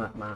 มามา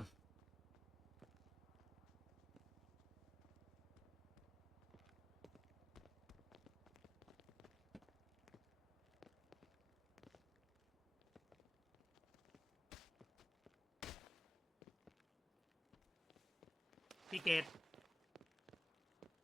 พี่เกต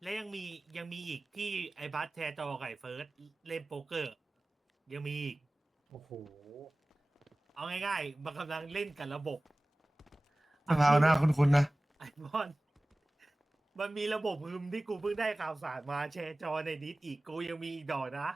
และยังมียังมีอีกที่ไอ้บัสแทจอไก่เฟิร์สเล่นโป๊กเกอร์ ยังมีอีก โอ้โห เอาง่ายๆมันกำลังเล่นกับระบบ เราหน้าคุ้นๆนะ ไอมอนมันมีระบบฮึมที่กูเพิ่งได้ข่าวสารมาแชร์จอในดิสอีกกูยังมีอีกดอกนะ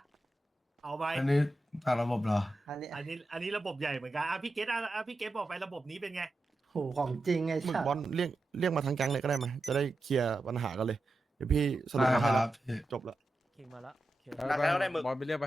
เอาไปอันนี้ต่างระบบเหรอ อันนี้อันนี้อันนี้ระบบใหญ่เหมือนกันอะพี่เกตอะอะพี่เกตบอกไประบบนี้เป็นไง โหของจริงไงหมึกสัตบอลว์เรียกเรียกมาทั้งแก๊งเลยก็ได้ไหมจะได้เคลียร์ปัญหากันเลย เดี๋ยวพี่สรุปได้มาให้คแล้รัวบพี่จบแล้วคิงมาแล้วโอเครักแล้วได้หมึก บอลไปเรียกไป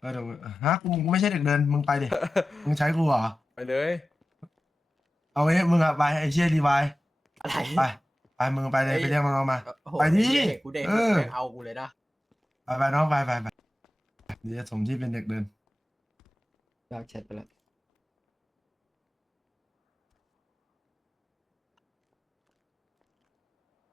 เออเดี๋ยวฮะกูไม่ใช่เด็กเดินมึงไปดิ มึงใช้กูเหรอ ไปเลย เอางี้มึงอะไปไอเชี่ยรีไวายอะไรไปไปมึงไปเลยไปเรียกน้องๆมา โอ้โหไปดิเด็กกูเด็กเออ แม่งเอากูเลยนะไปไปน้องไปไปไปเดี๋ยวจะสมที่เป็นเด็กเดินอยากแชทไปแล้ว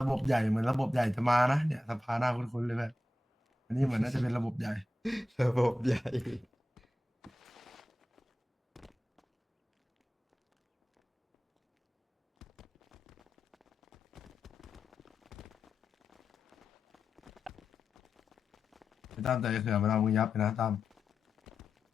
ระบบใหญ่เหมือนระบบใหญ่จะมานะเนี่ยสภาหน้าคุ้นๆเลยแบบอันนี้เหมือนน่าจะเป็นระบบใหญ่ ระบบใหญ่ ตั้มแต่ไอ้เขือมันเอามึงยับไปนะตั้ม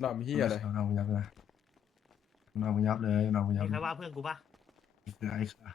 ดำเฮียอะไรมันเอามึงยับนะมันเอามึงยับเลยมันเอามึงยับมีเลใครยว่าเพื่อนกูปะไอ้เขือไอ้เขือ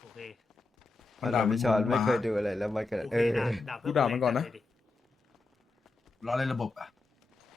โอเคมันด่าพี่ชอนไม่เคยหาดูอะไรแล้วมันก็โอเอเคอด่าด่ากูด่ามันก่อนนะเพื่เลยดิล้อเล่นระบบอะ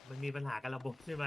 มันมีปัญหากับระบบใช่ไหม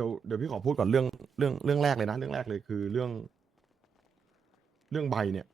ดี๋ยวเดี๋ยวพี่ขอพูดก่อนเรื่องเรื่องเรื่องแรกเลยนะ เรื่องแรกเลยคือเรื่อง เรื่องใบเนี่ย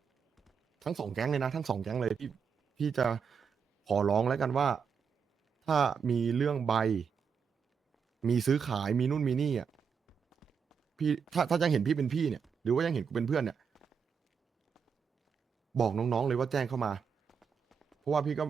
ทั้งสองแก๊งเลยนะ ทั้งสองแก๊งเลยพี่พี่จะขอร้องแล้วกันว่า ถ้ามีเรื่องใบ มีซื้อขายมีนู่นมีนี่อะพี่ถ้าถ้ายังเห็นพี่เป็นพี่เนี่ย หรือว่ายังเห็นกูเป็นเพื่อนเนี่ย บอกน้องๆเลยว่าแจ้งเข้ามา เพราะว่าพี่ก็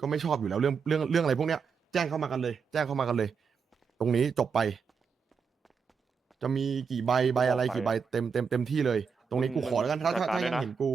ก็ไม่ชอบอยู่แล้วเรื่องเรื่องเรื่องอะไรพวกเนี้ย แจ้งเข้ามากันเลย แจ้งเข้ามากันเลย ตรงนี้จบไป จะมีกี่ใบใบอะไรกี่ใบเต็มเต็มเต็มที่เลย ตรงนี้กูขอแล้วกันถ้าถ้าถ้ายังเห็นกู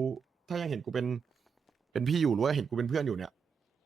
ถ้ายังเห็นกูเป็น เป็นพี่อยู่หรือว่าเห็นกูเป็นเพื่อนอยู่เนี่ย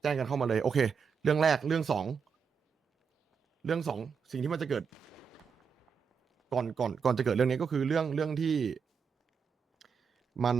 แจ้งกันเข้ามาเลย โอเค เรื่องแรกเรื่องสองเรื่องสองสิ่งที่มันจะเกิด ก่อนก่อนก่อนจะเกิดเรื่องนี้ก็คือเรื่องเรื่องที่ มัน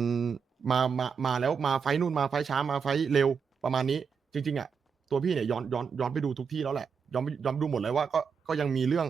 มามามาแล้วมาไฟท์นู่นมาไฟท์ช้ามาไฟท์เร็วประมาณนี้ จริง ๆอะตัวพี่เนี่ยย้อนย้อนย้อนไปดูทุกที่แล้วแหละย้อนไปย้อนไปดูหมดเลยว่าก็ ก็ยังมีเรื่อง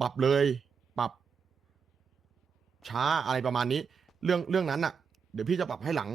ปรับเลย ปรับ ช้าอะไรประมาณนี้ เรื่องเรื่องนั้นอะเดี๋ยวพี่จะปรับให้หลัง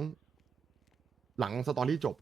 หลังสตอรี่จบ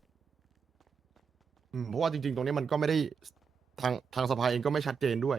อืมเพราะว่าจริง ๆ ตรงนี้มันก็ไม่ได้ทางทางสภาเองก็ไม่ชัดเจนด้วย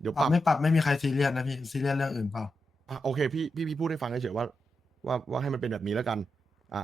เดี๋ยวปปรัรับบไม่ปรับไม่มีใครซีเรียสนะพี่ซีเรียสเรื่องอื่นเปล่าอะโอเค พี่พี่พี่พูดให้ฟังเฉยๆว่า ว่าว่าให้มันเป็นแบบนี้แล้วกัน อ่า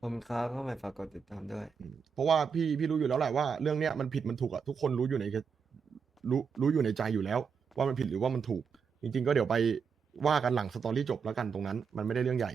ผมครับเข้าไปฝากกดติดตามด้วย เพราะว่าพี่พี่รู้อยู่แล้วแหละว่าเรื่องเนี้ยมันผิดมันถูกอะทุกคนรู้อยู่ใน รู้รู้อยู่ในใจอยู่แล้ว ว่ามันผิดหรือว่ามันถูก จริง ๆ ก็เดี๋ยวไปว่ากันหลังสตอรี่จบแล้วกันตรงนั้น มันไม่ได้เรื่องใหญ่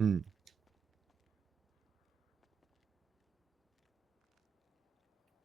อืม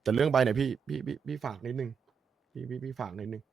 แต่เรื่องใบเนี่ยพี่พี่พี่พี่ฝากนิดนึงพี่พี่พี่ฝากนิดนึง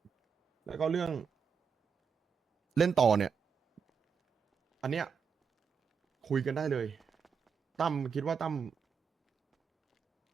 แล้วก็เรื่อง เล่นต่อเนี่ย อันเนี้ย คุยกันได้เลย ตั้มคิดว่าตั้ม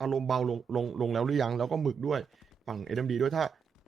อารมณ์เบาลงลงลงแล้วหรือยัง แล้วก็หมึกด้วย ฝั่งเอ็มดีด้วยถ้า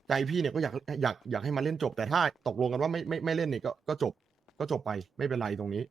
ใจพี่เนี่ยก็อยากอยากอยากให้มาเล่นจบ แต่ถ้าตกลงกันว่าไม่ไม่ไม่เล่นเนี่ยก็ก็จบก็จบไปไม่เป็นไรตรงนี้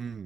อืม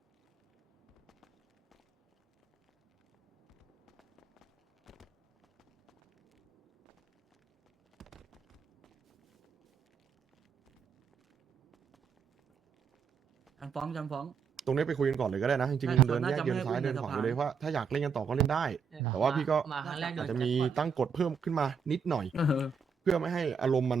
จำฟ้องจำฟ้อง ตรงนี้ไปคุยกันก่อนเลยก็ได้นะจริงไม่ๆเดินน่าแยกจะเดินไม่ให้ซ้ายคุยเดินในขวาสภาไปเลยว่าถ้าอยากเล่นกันต่อก็เล่นได้ แต่ว่าพี่ก็มาครั้งแรกโดอาจนจะมีแจ็คพอตตั้งกฎเพิ่มขึ้นมานิดหน่อยเออเพื่อไม่ให้อารมณ์มัน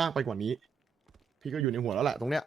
มากไปกว่านี้ พี่ก็อยู่ในหัวแล้วแหละตรงเนี้ย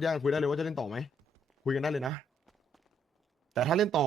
แย่งคุยได้เลยว่าจะเล่นต่อไหมคุยกันได้เลยนะ แต่ถ้าเล่นต่อ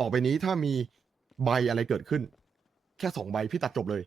ต่อไปนี้ถ้ามีใบอะไรเกิดขึ้น แค่สองใบพี่ตัดจบเลย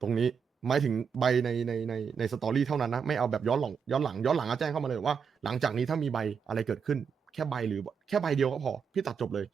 ตรงนี้ หมายถึงใบในในในในสตอรี่เท่านั้นนะ ไม่เอาแบบย้อนหลังย้อนหลังย้อนหลังอะแจ้งเข้ามาเลยว่า หลังจากนี้ถ้ามีใบอะไรเกิดขึ้น แค่ใบหรือแค่ใบเดียวก็พอ พี่ตัดจบเลย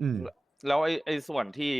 อืม แล้วไอ้ไอ้ส่วนที่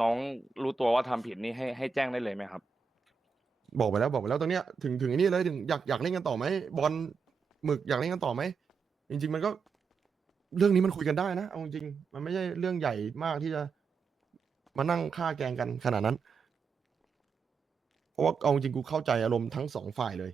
น้องรู้ตัวว่าทำผิดนี่ให้ให้แจ้งได้เลยไหมครับ บอกไปแล้วบอกไปแล้วตรงเนี้ยถึงถึงไอันนี้เลยถึงอยากอยากเล่นกันต่อไหมบอลหมึกอยากเล่นกันต่อไหมจริง ๆ มันก็ เรื่องนี้มันคุยกันได้นะเอาจริงๆมันไม่ใช่เรื่องใหญ่มากที่จะ มานั่งฆ่าแกล้งกันขนาดนั้น เพราะว่าเอาจริงกูเข้าใจอารมณ์ทั้งสองฝ่ายเลย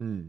อืม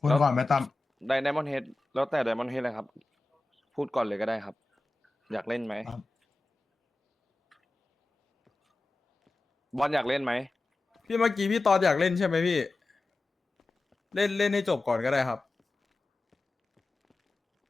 คุณแล้วก่อนไหมตั้มไดไดมอนเฮดแล้วแต่ไดมอนเฮดเลยครับ พูดก่อนเลยก็ได้ครับ อยากเล่นไหม ครับ บอลอยากเล่นไหมพี่เมื่อกี้พี่ตอนอยากเล่นใช่ไหมพี่ เล่นเล่นให้จบก่อนก็ได้ครับ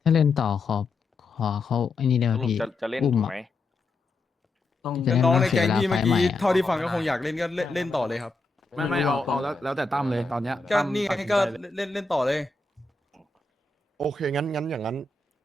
ถ้าเล่นต่อขอขอเขาไอ้นี่ได้ไหมสรุปพี่ จะจะเล่นอุ้มถูกอะ ไหมต้องจะได้ น้องไม่ในเสียแก๊งเวลาพี่เมื่อไฟล์ใหม่กี้อะเท่าที่ฟังก็คงอยากเล่นก็เล่นเล่นต่อเลยครับไม่ไม่เอาเอาแล้วแล้วแต่ตั้มเลยตอนเนี้ยก็ตั้มนี่ไงตัดสินก็ใจเลย เล่นเล่นต่อเลย โอเคงั้นงั้นอย่างนั้น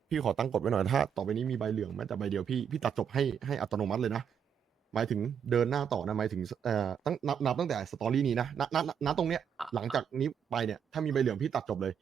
พี่ขอตั้งกฎไว้หน่อยถ้า ต่อไปนี้มีใบเหลืองแม้แต่ใบเดียวพี่พี่ตัดจบให้ให้อัตโนมัติเลยนะ หมายถึงเดินหน้าต่อนะหมายถึงเอ่อตั้งนับนับตั้งแต่สตอรี่นี้นะณณณณตรงเนี้ยหลังจากนี้ไปเนี่ยถ้ามีใบเหลืองพี่ตัดจบเลย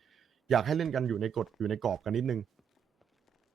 อยากให้เล่นกันอยู่ในกฎอยู่ในกรอบกันนิดนึง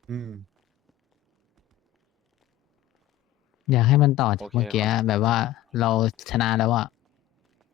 อืม อยากให้มันต่อจากโอเคเมื่อกี้ครับแบบว่าเราชนะแล้วอะ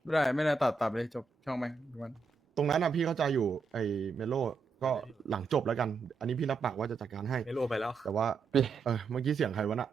ไม่ได้ไม่ได้ตัดตัดไปเลยจบช่องไหมทุกวันตรงนั้นนะพี่เข้าใจอยู่ไอ้เมโลก็หลังจบแล้วกัน อันนี้พี่รับปากว่าจะจัดการให้ ไม่รู้ไปแล้ว แต่ว่า เออเมื่อกี้เสียงใครวะน่ะ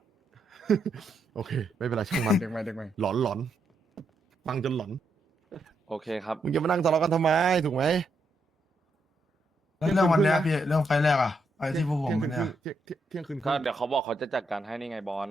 โอเค ไม่เป็นไรช่างมัน เด็กใหม่เด็กใหม่หลอนหลอนฟังจนหลอนโอเคครับ มึงจะมานั่งทะเลาะกันทำไมถูกไหม แล้วเรื่องวันเนี้ยพี่เรื่องไฟล์แรกอะไฟล์ที่พวกผมเที่ยงคืเนี่ยนครึ่งเที่ยงเที่ยงเที่ยงคืนคก็รึ่งเดี๋ยวเขาบอกเขาจะจัดการให้นี่ไงบอล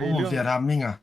พวกผมเสียทามมิ่งอะ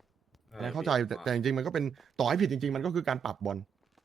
นะเข้าใจแต่แต่จริงๆมันก็เป็นต่อให้ผิดจริง ๆ มันก็คือการปรับบอล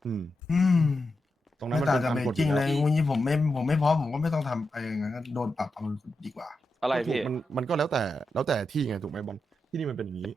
อืม อืมตรงนั้ไม่นมันต่างเป็นจากตามเบกฎจริงอยู่เลแล้ยววันนี้ผมไม่ผมไม่พร้อมผมก็ไม่ต้องทำไปอย่างนั้นก็โดนปรับเอาดีกว่า อะไรก็ถูกพี่มันมันก็แล้วแต่แล้วแต่ที่ไงถูกไหมบอลที่นี่มันเป็นอย่างนี้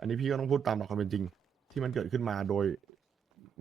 อันนี้พี่ก็ต้องพูดตามหลักความเป็นจริง ที่มันเกิดขึ้นมาโดย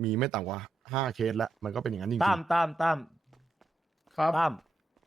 มีไม่ต่ำกว่าห้าเคสแล้วมันก็เป็นอย่างนั้นจริงตั้มๆตั้มตั้มครับตั้ม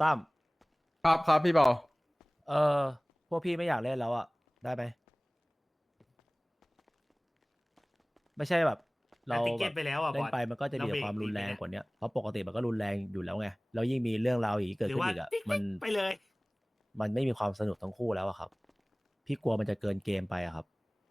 ตั้มครับครับพี่เบาเออพวกพี่ไม่อยากเล่นแล้วอะได้ไหมไม่ใช่แบบ เราแต่ติ๊กเก็ตแบบไปแล้วอะบเล่อนลไปมันก็จะมีเราเบรกความรุนแรงอีกไหมกว่าเนี้ยเพราะปกติมันก็รุนแรงอยู่แล้วไงแล้วยิ่งมีเรื่องราวอย่างนี้เกิดหรือขึ้นว่าอีกอะติ๊กมัน ไปเลย มันไม่มีความสนุกทั้งคู่แล้วอะครับ พี่กลัวมันจะเกินเกมไปอะครับ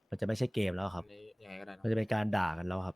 มันจะไม่ใช่เกมแล้วอะครับยังไงก็ได้นะมันจะเป็นการด่ากันแล้วครับ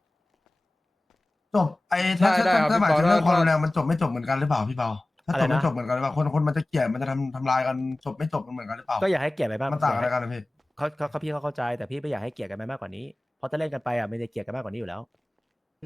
จบไอ้ถ้าได้ถ้าได้ครับถ้าหมายพี่ถึงเรื่องปอความถ้ารุนแรงมันจบไม่จบเหมือนกันหรือเปล่าพี่เปาถ้าอะไรจบไม่นะ จบเหมือนกันหรือเปล่าคนคนมันจะเกลียดมันจะทำทำลายกันจบไม่จบมันเหมือนกันหรือเปล่าก็อยากให้เกียรติไปมากมันต่างอยอะไรให้กันนะพี่ เขาเขาเขาพี่เขาเข้าใจแต่พี่ไม่อยากให้เกลียดกันไปมากกว่านี้เพราะถ้าเล่นกันไปอะไม่ได้เกลียดกันมากกว่านี้อยู่แล้ว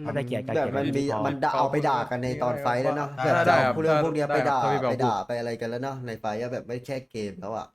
ถ้าได้เกลียดกันแบบเกลียดมันกันมีพอมันด่าเอาไปด่ากันในตอนไฟท์แล้วเนาะได้แบบได้จะครัเอาบผู้เรื่องพวกเนี้ยไปได้ด่าครับพี่ไปเบาด่าไปอะไรกันแล้วเนาะในไฟท์อะแบบไม่แค่เกมแล้วอะ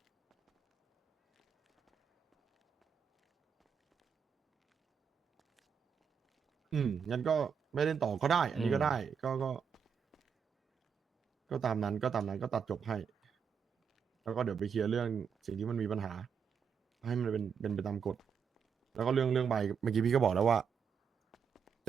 อืมงั้นก็ไม่เล่นต่อก็ได้ อันนี้ก็อืมได้ ก็ก็ ก็ตามนั้นก็ตามนั้นก็ตัดจบให้ แล้วก็เดี๋ยวไปเคลียร์เรื่องสิ่งที่มันมีปัญหา ให้มันเป็นเป็นไปตามกฎ แล้วก็เรื่องเรื่องใบเมื่อกี้พี่ก็บอกแล้วว่าแ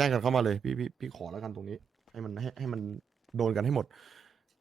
จ้งกันเข้ามาเลยพี่พี่พี่ขอแล้วกันตรงนี้ ให้มันให้ให้มันโดนกันให้หมด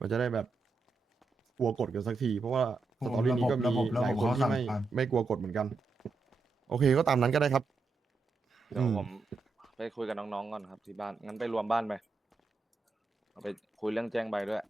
มันจะได้แบบกลัวกฎกันสักที เพราะว่าสตอรี่นี้ก็มีระบบระบบหลายคนเขาที่สั่งไม่การไม่กลัวกฎเหมือนกัน โอเคก็ตามนั้นก็ได้ครับ เดี๋ยวอืมผมไปคุยกับน้องๆก่อนครับที่บ้านงั้นไปรวมบ้านไปเอาไปคุยเรื่องแจ้งใบด้วย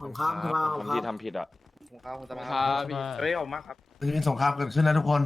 ผมครับคุณมาคนที่ทำผิดอะครับพี่เฮ้ยออกมาครับจะมีสงครามเกิดขึ้นแล้วทุกคน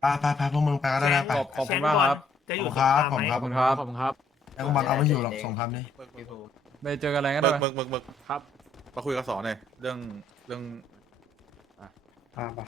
ไปไปไปพวกมึงไปก็ได้นะไปขอบขอบแชคุณงมากบอลครับ จะอยู่ขอบสคุณงครับครามไหมขอบคุณครับ ขอบคุณครับแล้วมันเอาไม่อยู่หรอกสงครามนี้ไปเจอกันอะไรก็ได้มึกมึกมึกมึกครับ มาคุยกับสอนหน่อยเรื่องเรื่องไปไป